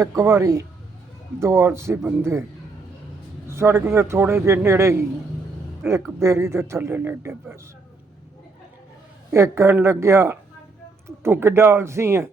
ਇੱਕ ਵਾਰੀ ਦੋ ਆਲਸੀ ਬੰਦੇ ਸੜਕ ਦੇ ਥੋੜੇ ਜਿਹੇ ਨੇੜੇ ਹੀ ਇੱਕ ਬੇਰੀ ਦੇ ਥੱਲੇ ਲੇਟੇ ਪਏ ਇਹ ਕਹਿਣ ਲੱਗਿਆ, ਤੂੰ ਕਿੱਡਾ ਆਲਸੀ ਹੈ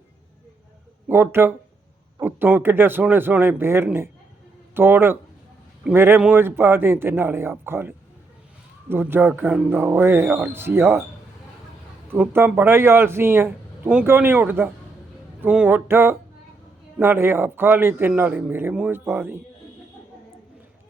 ਉੱਠ, ਉੱਤੋਂ ਕਿੱਡੇ ਸੋਹਣੇ ਸੋਹਣੇ ਬੇਰ ਨੇ। ਤੋੜ, ਮੇਰੇ ਮੂੰਹ 'ਚ ਪਾ ਦੇ ਤੇ ਨਾਲੇ ਆਪ ਖਾ ਲੈ। ਦੂਜਾ ਕਹਿੰਦਾ, ਓਏ ਆਲਸੀਆ ਤੂੰ ਤਾਂ ਬੜਾ ਹੀ ਆਲਸੀ ਹੈ ਤੂੰ ਕਿਉਂ ਨਹੀਂ ਉੱਠਦਾ? ਤੂੰ ਉੱਠ ਨਾਲੇ ਆਪ ਖਾ ਲਈ ਤੇ ਨਾਲੇ ਮੇਰੇ ਮੂੰਹ 'ਚ ਪਾ ਦੀ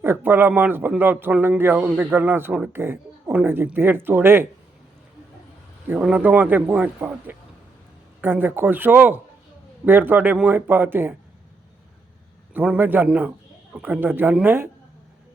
ਇੱਕ ਭਲਾ ਮਾਨਸ ਬੰਦਾ ਉੱਥੋਂ ਲੰਘਿਆ, ਉਹਦੀ ਗੱਲਾਂ ਸੁਣ ਕੇ ਉਹਨੇ ਜੀ ਫੇਰ ਤੋੜੇ ਤੇ ਉਹਨਾਂ ਦੋਵਾਂ ਦੇ ਮੂੰਹ 'ਚ ਪਾ ਤੇ ਕਹਿੰਦੇ, ਖੁਸ਼ ਹੋ, ਫੇਰ ਤੁਹਾਡੇ ਮੂੰਹ 'ਚ ਪਾਤੇ ਹੈ ਹੁਣ ਮੈਂ ਜਾਣਾ ਉਹ ਕਹਿੰਦਾ ਜਾਣਾ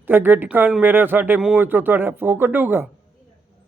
ਤੇ ਗਿਟਕਾਂ ਮੇਰੇ ਸਾਡੇ ਮੂੰਹ 'ਚੋਂ ਤੁਹਾਡਾ ਪੋ ਕੱਢੂਗਾ?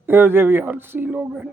ਇਹੋ ਜਿਹੇ ਵੀ ਆਲਸੀ ਲੋਕ ਹਨ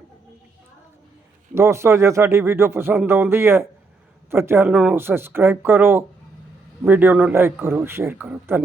ਦੋਸਤੋ, ਜੇ ਸਾਡੀ ਵੀਡੀਓ ਪਸੰਦ ਆਉਂਦੀ ਹੈ ਤਾਂ ਚੈਨਲ ਨੂੰ ਸਬਸਕ੍ਰਾਈਬ ਕਰੋ ਵੀਡੀਓ ਨੂੰ ਲਾਈਕ ਕਰੋ ਸ਼ੇਅਰ ਕਰੋ। ਧੰਨਵਾਦ।